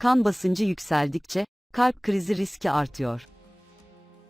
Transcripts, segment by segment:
kan basıncı yükseldikçe kalp krizi riski artıyor.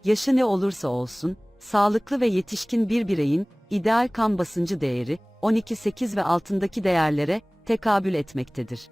Yaşı ne olursa olsun, sağlıklı ve yetişkin bir bireyin ideal kan basıncı değeri 12-8 ve altındaki değerlere tekabül etmektedir.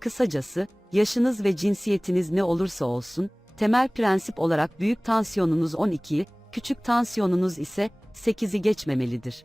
Kısacası, yaşınız ve cinsiyetiniz ne olursa olsun, temel prensip olarak büyük tansiyonunuz 12'yi, küçük tansiyonunuz ise 8'i geçmemelidir.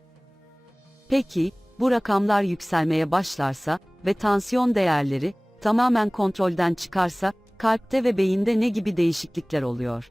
Peki, bu rakamlar yükselmeye başlarsa ve tansiyon değerleri tamamen kontrolden çıkarsa, kalpte ve beyinde ne gibi değişiklikler oluyor?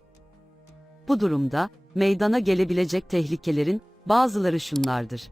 Bu durumda, meydana gelebilecek tehlikelerin bazıları şunlardır.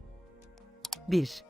1.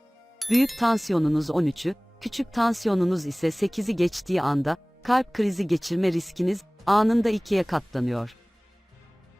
Büyük tansiyonunuz 13'ü, küçük tansiyonunuz ise 8'i geçtiği anda, kalp krizi geçirme riskiniz anında ikiye katlanıyor.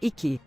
2.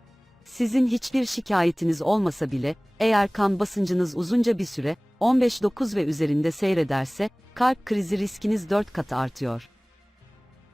Sizin hiçbir şikayetiniz olmasa bile, eğer kan basıncınız uzunca bir süre, 15-9 ve üzerinde seyrederse, kalp krizi riskiniz 4 kat artıyor.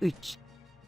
3.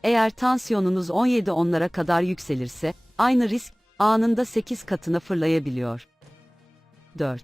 Eğer tansiyonunuz 17 onlara kadar yükselirse, aynı risk, anında 8 katına fırlayabiliyor. 4.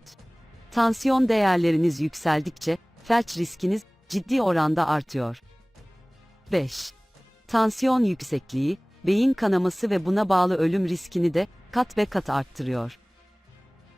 Tansiyon değerleriniz yükseldikçe, felç riskiniz, ciddi oranda artıyor. 5. Tansiyon yüksekliği, beyin kanaması ve buna bağlı ölüm riskini de, kat ve kat arttırıyor.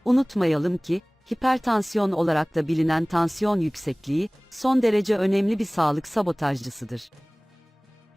Unutmayalım ki, hipertansiyon olarak da bilinen tansiyon yüksekliği, son derece önemli bir sağlık sabotajcısıdır.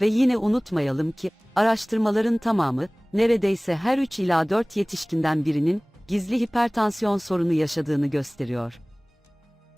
Ve yine unutmayalım ki, araştırmaların tamamı, neredeyse her 3 ila 4 yetişkinden birinin, gizli hipertansiyon sorunu yaşadığını gösteriyor.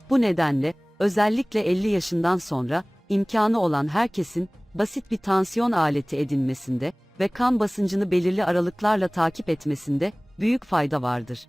Bu nedenle, özellikle 50 yaşından sonra, imkanı olan herkesin, basit bir tansiyon aleti edinmesinde ve kan basıncını belirli aralıklarla takip etmesinde, büyük fayda vardır.